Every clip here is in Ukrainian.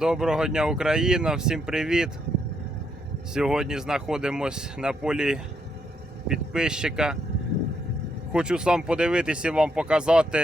Доброго дня, Україна! Всім привіт! Сьогодні знаходимось на полі підписчика. Хочу сам подивитися і вам показати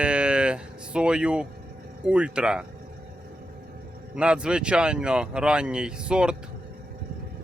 сою Ультра. Надзвичайно ранній сорт,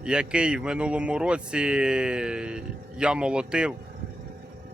який в минулому році я молотив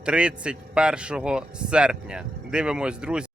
31 серпня. Дивимось, друзі.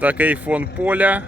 Такий фон поля.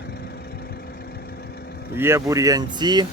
Є бур'янці.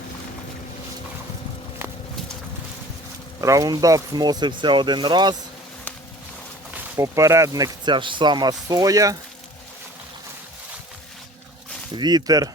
Раундап вносився один раз. Попередник ця ж сама соя. Вітер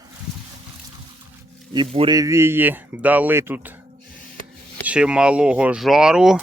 і буревії дали тут чималого жару,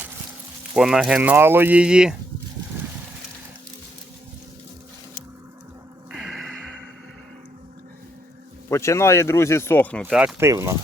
понагинало її. Починає, друзі, сохнути активно.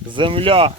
Земля,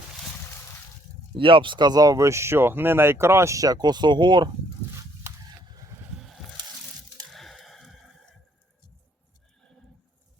я б сказав би, що не найкраща, косогор.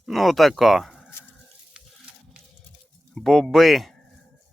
Ну, така. Боби,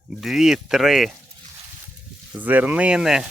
дві-три зернини.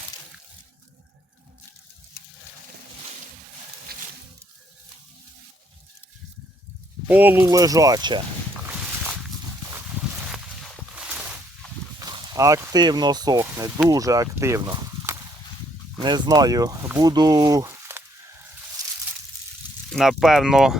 Полулежаче. Активно сохне, дуже активно. Не знаю, буду напевно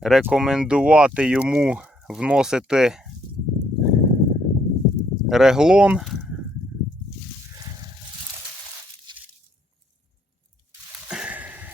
рекомендувати йому вносити реглон.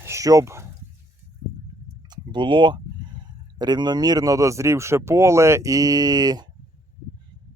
Щоб було рівномірно дозрівше поле і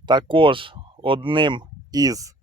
також одним із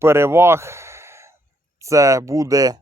переваг це буде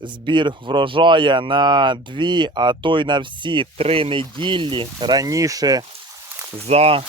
збір врожая на дві, а то й на всі три неділі раніше за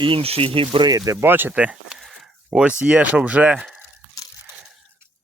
інші гібриди. Бачите? Ось є, що вже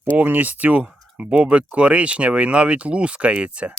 повністю бобик коричневий навіть лускається.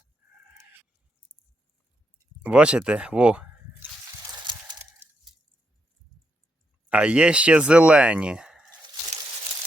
Бачите? Во. А є ще зелені.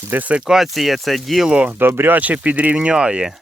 Десикація це діло добряче підрівняє.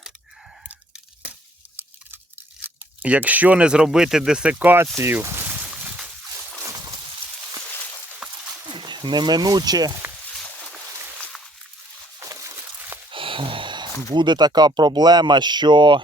Якщо не зробити десикацію, неминуче буде така проблема, що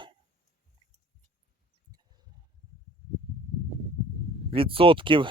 відсотків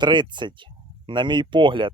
30, на мій погляд,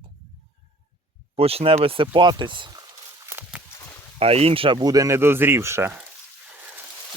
почне висипатись, а інша буде недозрівша.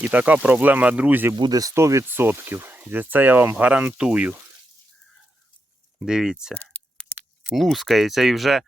І така проблема, друзі, буде 100%. І це я вам гарантую. Дивіться. Лускається і вже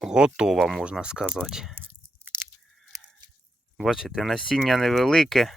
готова, можна сказати. Бачите, насіння невелике,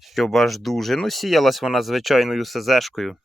щоб аж дуже. Ну, сіялась вона звичайною СЗшкою.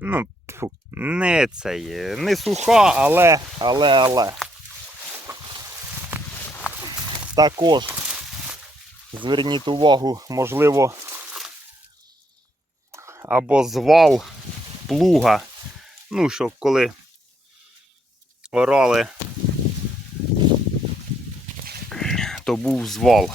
Ну, фу, не є. Не суха, але, але, але. Також зверніть увагу, можливо, або звал плуга. Ну, щоб коли орали, то був звал.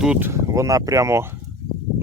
Тут вона прямо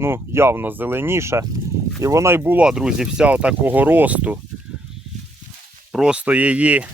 ну, явно зеленіша. І вона й була, друзі, вся такого росту. Просто її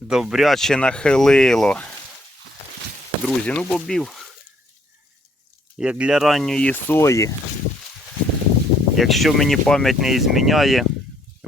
добряче нахилило. Друзі, ну бобів, як для ранньої сої, якщо мені пам'ять не зміняє,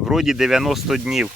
вроді 90 днів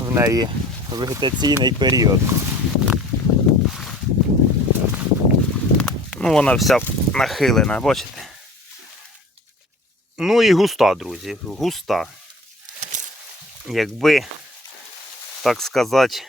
в неї вегетаційний період. Ну, вона вся нахилена, бачите? Ну і густа, друзі, густа. Якби, так сказати,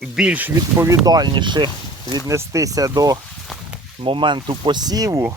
більш відповідальніше віднестися до моменту посіву,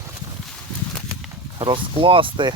розкласти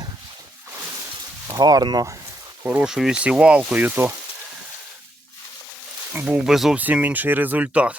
гарно хорошою сівалкою, то був би зовсім інший результат.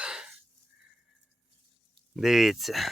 Дивіться.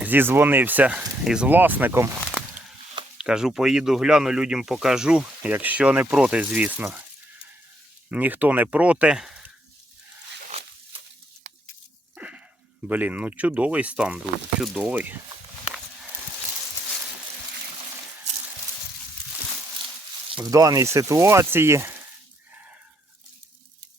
Зізвонився із власником. Кажу, поїду гляну, людям покажу, якщо не проти, звісно. Ніхто не проти. Блін, ну чудовий стан, друзі, чудовий. В даній ситуації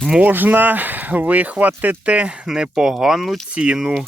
можна вихватити непогану ціну.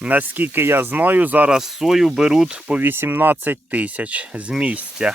Наскільки я знаю, зараз сою беруть по 18 тисяч з місця.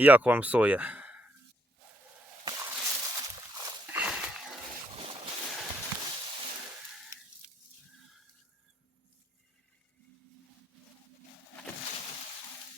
Як вам соя?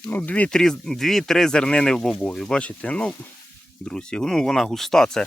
Ну, дві-три зернини в бобові, бачите? Ну, друзі, ну вона густа, це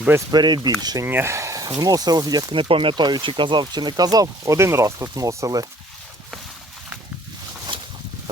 без перебільшення. Вносив, як не пам'ятаю, чи казав, чи не казав, один раз тут вносили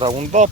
раундап.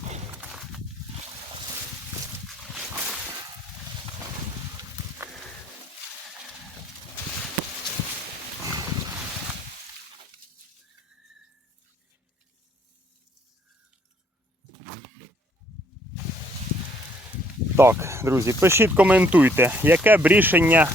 Так, друзі, пишіть, коментуйте, яке б рішення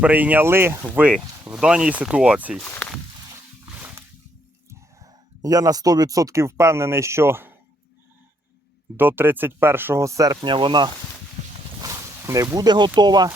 прийняли ви в даній ситуації. Я на 100% впевнений, що до 31 серпня вона не буде готова.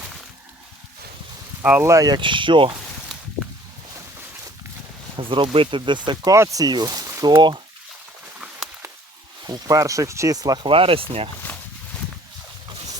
Але якщо зробити десекацію, то у перших числах вересня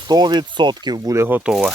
100% буде готова.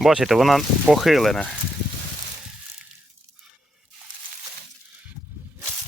Бачите, вона похилена.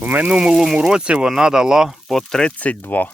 В минулому році вона дала по 32.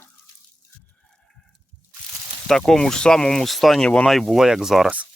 В такому ж самому стані вона й була, як зараз.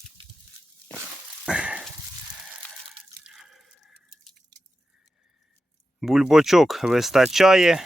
Бульбочок вистачає.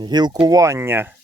Гілкування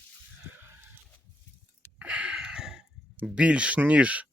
більш ніж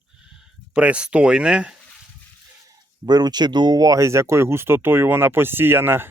пристойне, беручи до уваги, з якою густотою вона посіяна.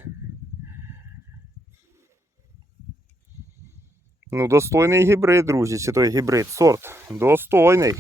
Ну, достойний гібрид, друзі, чи той гібрид, сорт. Достойний.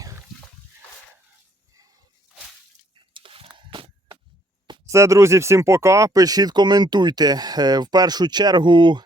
Все, друзі, всім пока. Пишіть, коментуйте. Е, В першу чергу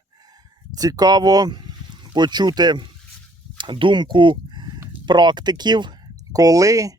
цікаво почути думку практиків, коли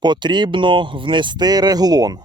потрібно внести реглон.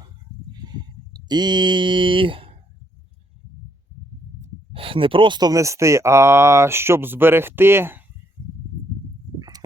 І не просто внести, а щоб зберегти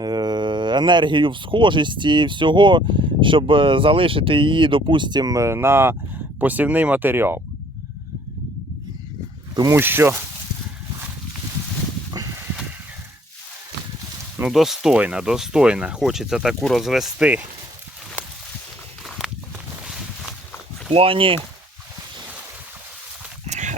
е, енергію в схожості і всього, щоб е, залишити її, допустимо, на посівний матеріал. Тому що Ну, достойна, достойна. Хочеться таку розвести. В плані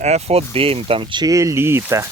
F1 там чи еліта.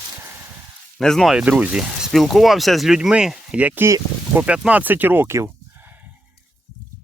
Не знаю, друзі. Спілкувався з людьми, які по 15 років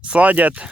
садять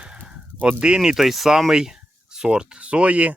один і той самий сорт сої.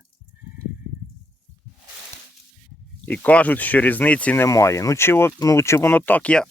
І кажуть, що різниці немає. Ну, чи, ну, чи воно так, я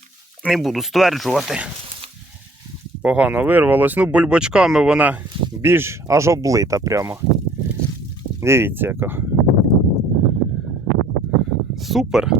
не буду стверджувати. Погано вирвалось. Ну, бульбочками вона більш аж облита прямо. Дивіться яка. Супер.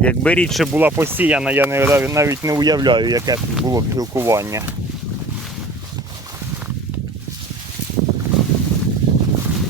Якби рідше була посіяна, я навіть не уявляю, яке тут було б гілкування.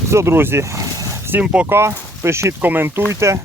Все, друзі. Всім пока. Пишіть, коментуйте.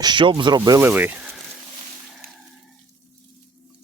Що б зробили ви?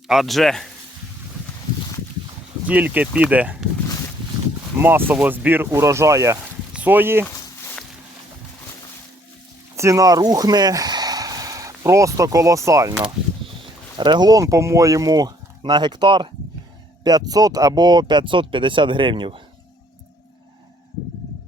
Адже тільки піде масово збір урожая сої, ціна рухне просто колосально. Реглон, по-моєму, на гектар 500 або 550 гривнів.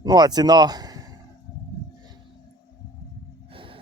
Ну, а ціна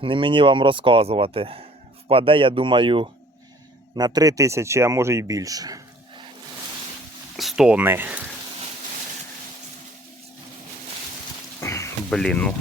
не мені вам розказувати. Впаде, я думаю, на 3 тисячі, а може і більше. З тонни. Блін, ну.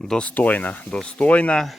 Достойна, достойна.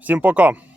Всім пока.